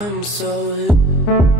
I'm so